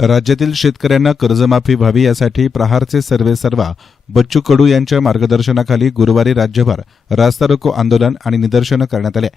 राज्यातील शेतकऱ्यांना कर्जमाफी व्हावी यासाठी प्रहारचे सर्वे सर्वा बच्चू कडू यांच्या मार्गदर्शनाखाली गुरुवारी राज्यभर रास्ता रोको आंदोलन आणि निदर्शनं करण्यात आले.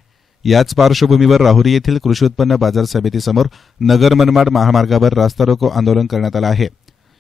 याच पार्श्वभूमीवर राहुरी येथील कृषी उत्पन्न बाजार समितीसमोर नगर मनमाड महामार्गावर रास्ता रोको आंदोलन करण्यात आलं आहे.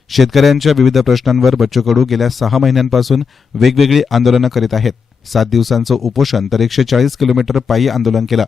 शेतकऱ्यांच्या विविध प्रश्नांवर बच्चू कडू गेल्या सहा महिन्यांपासून वेगवेगळी आंदोलनं करीत आहेत. सात दिवसांचं उपोषण तर एकशे चाळीस किलोमीटर पायी आंदोलन केलं.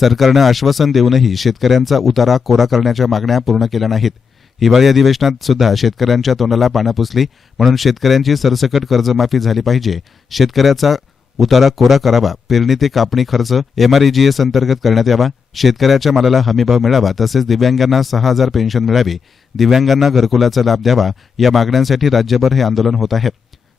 सरकारनं आश्वासन देऊनही शेतकऱ्यांचा उतारा कोरा करण्याच्या मागण्या पूर्ण केल्या नाहीत. हिवाळी अधिवेशनात सुद्धा शेतकऱ्यांच्या तोंडाला पानं पुसली. म्हणून शेतकऱ्यांची सरसकट कर्जमाफी झाली पाहिजे. शेतकऱ्याचा उतारा कोरा करावा. पेरणी ते कापणी खर्च एमआरईजीएस अंतर्गत करण्यात यावा. शेतकऱ्याच्या मालाला हमीभाव मिळावा. तसेच दिव्यांगांना सहा हजार पेन्शन मिळावी. दिव्यांगांना घरकुलाचा लाभ द्यावा. या मागण्यांसाठी राज्यभर हे आंदोलन होत आहे.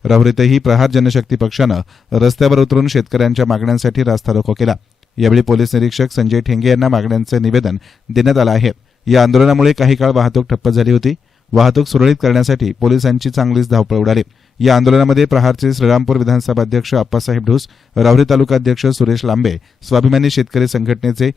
राहुरीतही प्रहार जनशक्ती पक्षानं रस्त्यावर उतरून शेतकऱ्यांच्या मागण्यांसाठी रास्ता रोको केला. यावेळी पोलीस निरीक्षक संजय ठेंगे यांना मागण्यांचं निवेदन देण्यात आलं आहे. या आंदोलनामुळे काही काळ वाहतूक ठप्प झाली होती. वाहतूक सुरळीत करण्यासाठी पोलिसांची चांगलीच धावपळ उडाली. या आंदोलनामध्ये प्रहारचे श्रीरामपूर विधानसभा अध्यक्ष अप्पासाहेब ढोस राहुरी तालुका अध्यक्ष सुरेश लांबे स्वाभिमानी शेतकरी संघटनेचे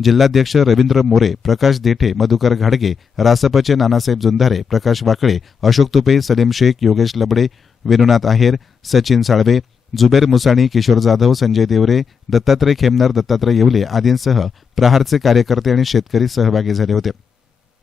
जिल्हाध्यक्ष रवींद्र मोरे प्रकाश देठे मधुकर घाडगे रासपचे नानासाहेब जुंधारे प्रकाश वाकळे अशोक तुपे सलीम शेख योगेश लबडे वेणुनाथ आहेर सचिन साळवे जुबेर मुसाणी किशोर जाधव संजय देवरे दत्तात्रय खेमनर दत्तात्रय येवले आदींसह प्रहारचे कार्यकर्ते आणि शेतकरी सहभागी झाले होते.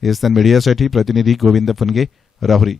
एसन मीडियासाठी प्रतिनिधी गोविंद फुनगे राहुरी.